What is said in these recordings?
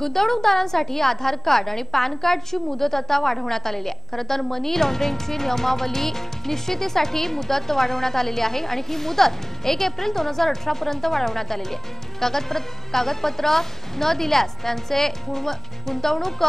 गुंतवणूकदारांसाठी आधार कार्ड आणि पॅन कार्डची मुदत आता वाढवण्यात आलेली आहे. खरं तर मनी लॉन्ड्रिंगची नियमावली निश्चितीसाठी मुदत वाढवण्यात आलेली आहे आणि ही मुदत एक एप्रिल दोन हजार अठरा पर्यंत वाढवण्यात आलेली आहे. कागदपत्र कागदपत्र न दिल्यास त्यांचे गुणव- गुंतवणूक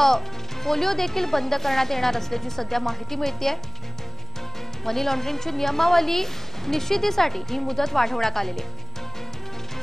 पोलिओ देखील बंद करण्यात येणार असल्याची सध्या माहिती मिळते मनी लॉन्ड्रिंगची नियमावली निश्चितीसाठी ही मुदत वाढवण्यात आलेली आहे.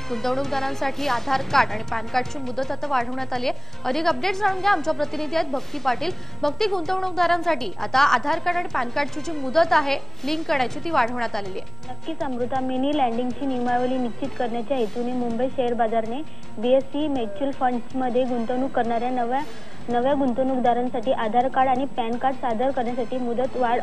गुंतवणूकदारांसाठी आधार कार्ड आणि पॅन कार्डची मुदत आता वाढवण्यात आली आहे. अधिक अपडेट जाणून घ्या. आमच्या प्रतिनिधी आहेत भक्ती पाटील. भक्ती गुंतवणूकदारांसाठी आता आधार कार्ड आणि पॅन कार्डची जी मुदत आहे लिंक करण्याची ती वाढवण्यात आलेली आहे. नक्कीच अमृता मिनी लँडिंगची नियमावली निश्चित करण्याच्या हेतूने मुंबई शेअर बाजारने बीएससी म्युच्युअल फंड्समध्ये गुंतवणूक करणाऱ्या नव्या नव्या गुंतवणूकदारांसाठी आधार कार्ड आणि पॅन कार्ड सादर करण्यासाठी मुदत वाढ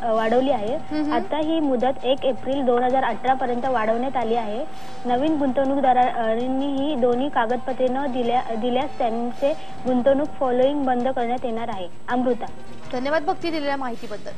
वाढवली आहे. आता ही मुदत एक एप्रिल दोन हजार अठरा पर्यंत वाढवण्यात आली आहे. नवीन गुंतवणूकदारांनी ही दोन्ही कागदपत्रे न दिल्या दिल्यास त्यांचे गुंतवणूक फॉलोईंग बंद करण्यात येणार आहे. अमृता. धन्यवाद भक्ती दिलेल्या माहितीबद्दल.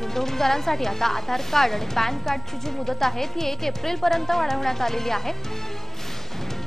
गुंतवणूकदारांसाठी आता आधार कार्ड आणि पॅन कार्डची जी मुदत आहे ती एक एप्रिल पर्यंत वाढवण्यात आलेली आहे.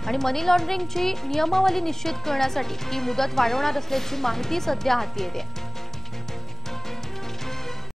आणि मनी लॉन्ड्रिंगची नियमावली निश्चित करण्यासाठी ही मुदत वाढवणार असल्याची माहिती सध्या हाती येते.